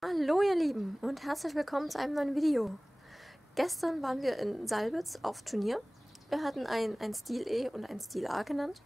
Hallo ihr Lieben und herzlich willkommen zu einem neuen Video. Gestern waren wir in Salbitz auf Turnier. Wir hatten ein, ein Stil E und ein Stil A genannt.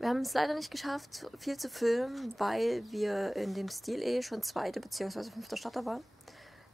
Wir haben es leider nicht geschafft, viel zu filmen, weil wir in dem Stil E schon zweite bzw. fünfter Starter waren.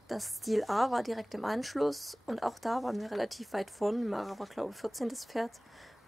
Das Stil A war direkt im Anschluss und auch da waren wir relativ weit vorn. Mara war glaube ich 14. Pferd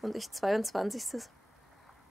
und ich 22.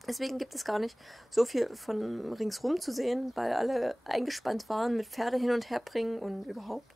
Deswegen gibt es gar nicht so viel von ringsrum zu sehen, weil alle eingespannt waren mit Pferde hin und her bringen und überhaupt.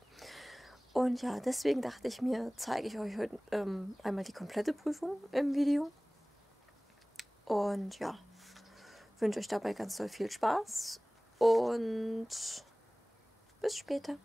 Und ja, deswegen dachte ich mir, zeige ich euch heute ähm, einmal die komplette Prüfung im Video. Und ja, wünsche euch dabei ganz doll viel Spaß und bis später.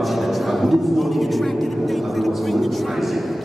about that. I do want to attracted to things that bring the traffic.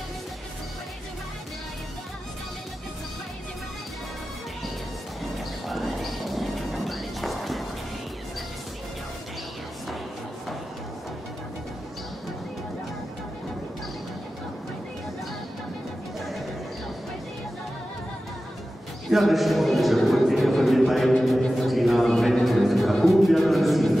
Ja, der sportliche Rückgänger von den beiden, Tina Wendt und Kabul, wäre 7,8.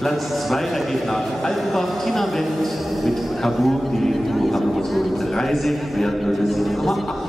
Platz 2 ergeht nach Altenbach, Tina Wendt mit Kabul, die Kabul 30, wäre 7,8.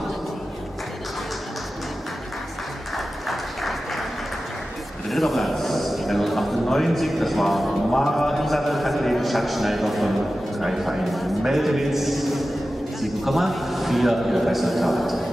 Dritter Platz, 98, das war Mara im Sattel, Kathleen Schatzschneider von Rheinverein Meldewitz, 7,4 Resultat.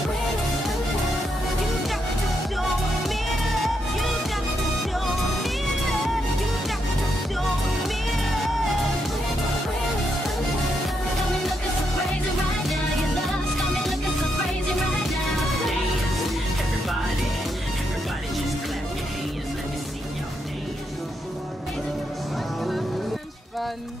Entspannt.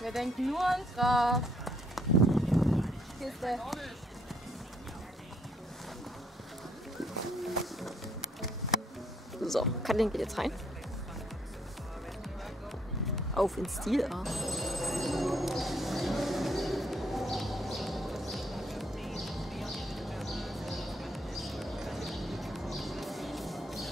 Wir denken nur an Traf. Kiste. So, Katrin geht jetzt rein. Auf ins Stil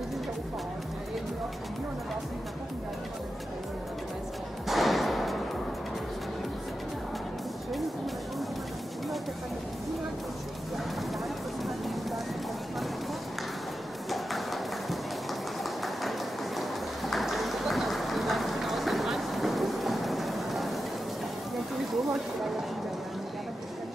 就是交保，然后呢，然后呢，然后呢，然后呢。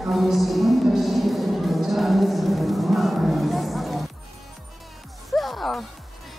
So,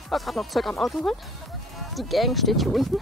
war gerade noch Zeug am Auto holen. Die Gang steht hier unten,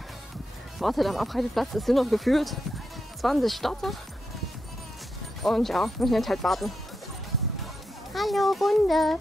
wartet am Abreiteplatz. Es sind noch gefühlt 20 Starter. Und ja, müssen jetzt halt warten. Hallo Runde.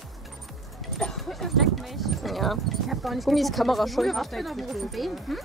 Versteckt mich. Ja, Ich hab gar nicht Gummis Kamera schon. Ich. Hm?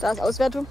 Da ist Auswertung.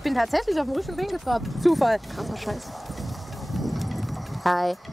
Ich bin tatsächlich auf dem richtigen Bein getrabt. Zufall. Krasser Scheiß. Hi.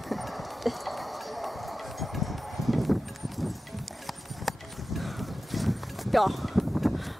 Ja.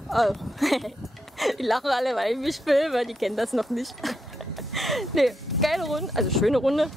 Oh. Die lachen alle, weil ich mich filme, die kennen das noch nicht. nee, geile Runde, also schöne Runde.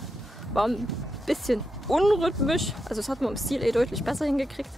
War ein bisschen unrhythmisch. Also das hat man im Stil eh deutlich besser hingekriegt.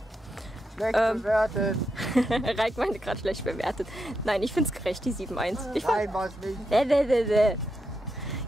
Schlecht Ähm. bewertet. Reik meinte gerade schlecht bewertet. Nein, ich finde es gerecht, die 7-1. Ich fand, Nein, war es nicht. Bäh, bäh, bäh, bäh.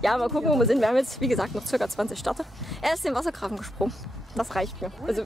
Ja, mal gucken, wo wir sind. Wir haben jetzt, wie gesagt, noch ca. 20 Starter. Er ist den Wassergraben gesprungen. Das reicht mir. Also,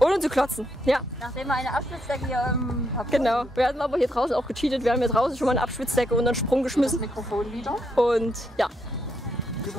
ohne zu klotzen. Ja, Nachdem wir eine Abschnittsdecke hier Papier genau. Wir hatten aber hier draußen auch gecheatet. Wir haben hier draußen schon mal eine Abschwitzdecke und einen Sprung Das geschmissen. Mikrofon wieder. Und ja,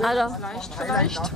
Alter, Vielleicht, vielleicht.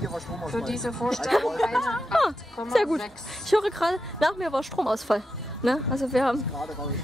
Für diese Vorstellung eine Ah, sehr gut. 8,6. Ich höre gerade, nach mir war Stromausfall. Ne? Also wir haben.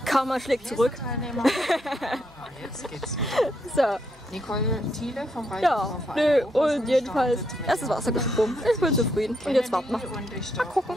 Karma schlägt zurück. Ah, Jetzt geht's wieder. So, Nicole Thiele vom ja, Reitverein nö, und jedenfalls erstes Wasser gesprungen. Ich bin zufrieden. Und jetzt warten wir. Mal gucken.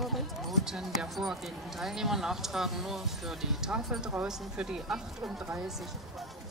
Noten der vorgehenden Teilnehmer nachtragen, nur für die Tafel draußen, für die 38,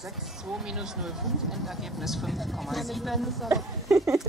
6, 2 minus 0,5, Endergebnis 5,7.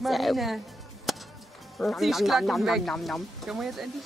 Marine. Sie schlagen nam, weg. nam, nam. Können wir jetzt endlich?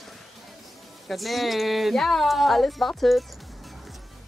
Kathleen! Ja, alles wartet.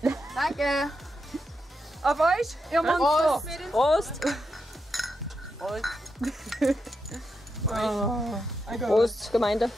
Danke! Auf euch, ihr Monster! Prost. Prost, Gemeinde.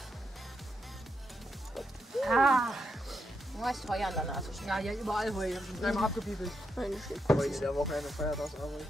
Du hast Heu an der Nase. Ja, ja, überall Heu. Einmal abgebiebelt. Heute ist der Wochenende Feiertagsarbeit.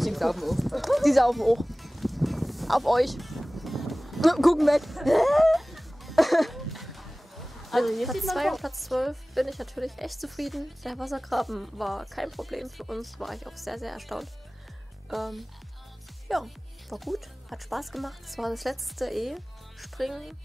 Sie saufen auf. Die saufen auch. Auf euch. Gucken weg. Also hier Platz 2 und Platz 12 bin ich natürlich echt zufrieden. Der Wassergraben war kein Problem für uns, war ich auch sehr, sehr erstaunt. Ähm, ja, war gut, hat Spaß gemacht. Es war das letzte E-Springen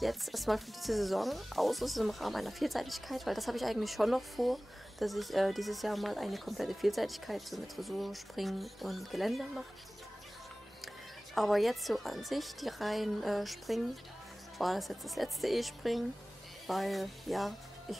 jetzt erstmal für diese Saison, es ist im Rahmen einer Vielseitigkeit, weil das habe ich eigentlich schon noch vor, dass ich äh, dieses Jahr mal eine komplette Vielseitigkeit so mit Dressur, Springen und Geländer mache. Aber jetzt so an sich, die rein äh, Springen, war das jetzt das letzte E-Springen, weil ja, ich,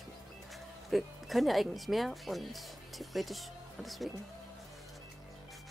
wir können ja eigentlich mehr und theoretisch und deswegen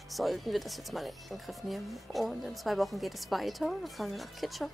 sollten wir das jetzt mal in Griff nehmen. Und in zwei Wochen geht es weiter, dann fahren wir nach Kitscher.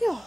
Ja,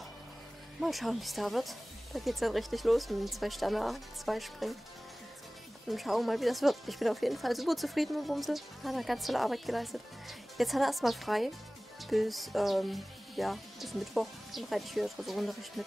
mal schauen, wie es da wird. Da geht es dann richtig los mit zwei Sterne, zwei Springen. Und schauen mal, wie das wird. Ich bin auf jeden Fall super zufrieden mit Bumsel. Hat er ganz tolle Arbeit geleistet. Jetzt hat er erstmal frei bis, ähm, ja, bis Mittwoch. Dann reite ich wieder Dressurunterricht mit.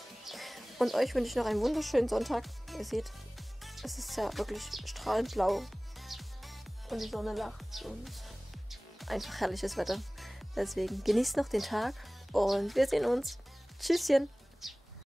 Und euch wünsche ich noch einen wunderschönen Sonntag. Ihr seht, es ist ja wirklich strahlend blau. Und die Sonne lacht. Und einfach herrliches Wetter. Deswegen genießt noch den Tag. Und wir sehen uns. Tschüsschen.